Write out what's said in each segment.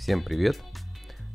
Всем привет!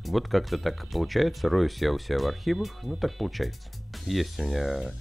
Вот как-то так получается, роюсь я у себя в архивах, ну так получается. Есть у меня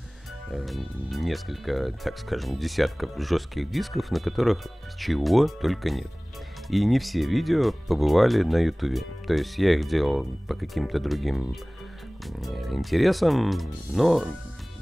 э, несколько, так скажем, десятков жестких дисков, на которых чего только нет. И не все видео побывали на ютубе. То есть я их делал по каким-то другим интересам, но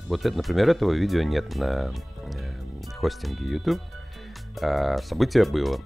вот это, например, этого видео нет на э, хостинге YouTube, а событие было.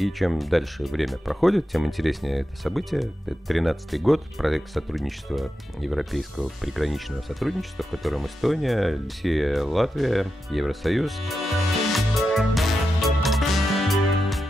И чем дальше время проходит, тем интереснее это событие. Это 13 год, проект сотрудничества Европейского приграничного сотрудничества, в котором Эстония, Россия, Латвия, Евросоюз.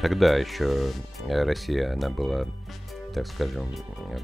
Тогда еще Россия, она была, так скажем,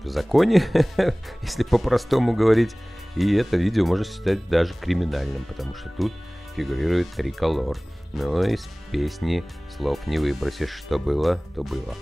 в законе, если по-простому говорить. И это видео можно считать даже криминальным, потому что тут фигурирует триколор. Но из песни слов не выбросишь, что было, то было.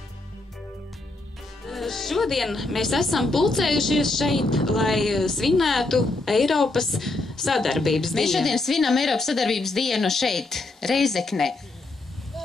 Šodien mēs esam pulcējušies šeit, lai svinētu Eiropas sadarbības Mēs dienu. šodien svinam Eiropas sadarbības dienu šeit, Reizekne.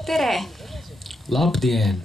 Tere! Labdien!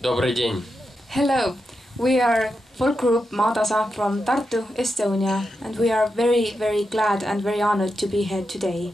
Добрый день. Hello! We are folk group Madasa from Tartu, Estonia, and we are very, very glad and very honored to be here today.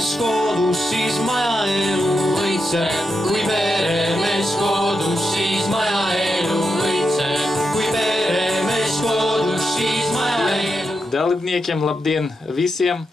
Siis maja elu õitseb. kui peremees kodus, siis maja elu õitseb. kui peremees kodus, siis maja elu. Dalībniekiem labdien visiem!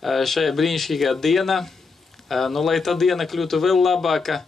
Šajā brīnišķīgā dienā, nu, lai tā diena kļūtu vēl labāka,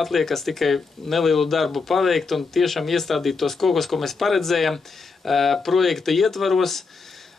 atliekas tikai nelielu darbu paveikt un tiešām iestādīt tos kokus, ko mēs paredzējām eh, projekta ietvaros.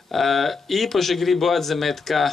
Īpaši gribu atzīmēt, ka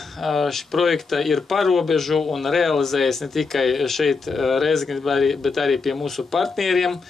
šī projekta ir parobežu un realizējas ne tikai šeit, Reizekne, bet arī- pie mūsu partneriem.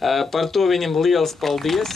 Par to viņam liels paldies!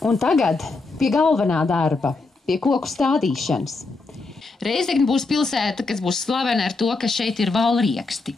Un tagad pie galvenā darba, pie koku stādīšanas. Reizekne būs pilsēta, kas būs slavena ar to, ka šeit ir valrieksti.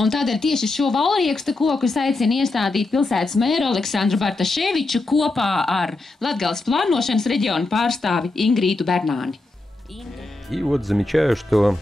Un tādēļ tieši šo valriekstu koku es aicinu iestādīt pilsētas mēru Aleksandru Bartaševiču kopā ar Latgales plānošanas reģionu pārstāvi Ingrītu Bernāni. И вот замечаю, что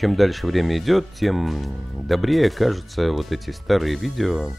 чем дальше время идет, тем добрее кажутся вот эти старые видео.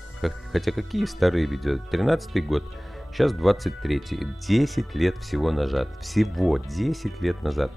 Хотя какие старые видео? 13 год, сейчас 23 10 лет всего назад. Всего 10 лет назад.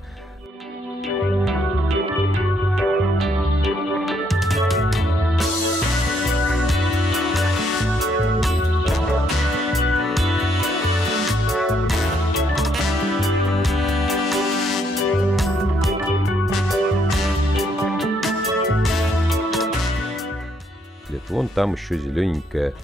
Лет. Вон там еще зелененькая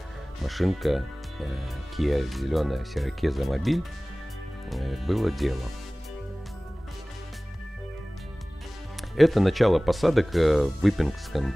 машинка э, Kia зеленая Сирокеза Мобиль. Э, было дело. Это начало посадок э, в Выпингском,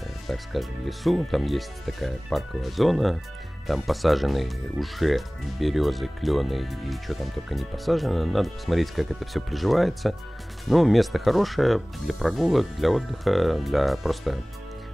э, так скажем, лесу. Там есть такая парковая зона. Там посажены уже березы, клены и что там только не посажено. Надо посмотреть, как это все приживается. Ну, место хорошее для прогулок, для отдыха, для просто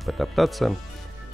потоптаться.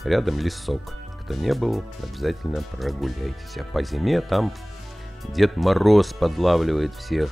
Рядом лесок. Кто не был, обязательно прогуляйтесь. А по зиме там Дед Мороз подлавливает всех.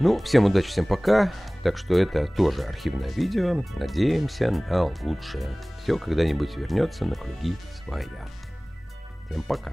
Ну, всем удачи, всем пока. Так что это тоже архивное видео. Надеемся на лучшее. Все когда-нибудь вернется на круги своя. Всем пока.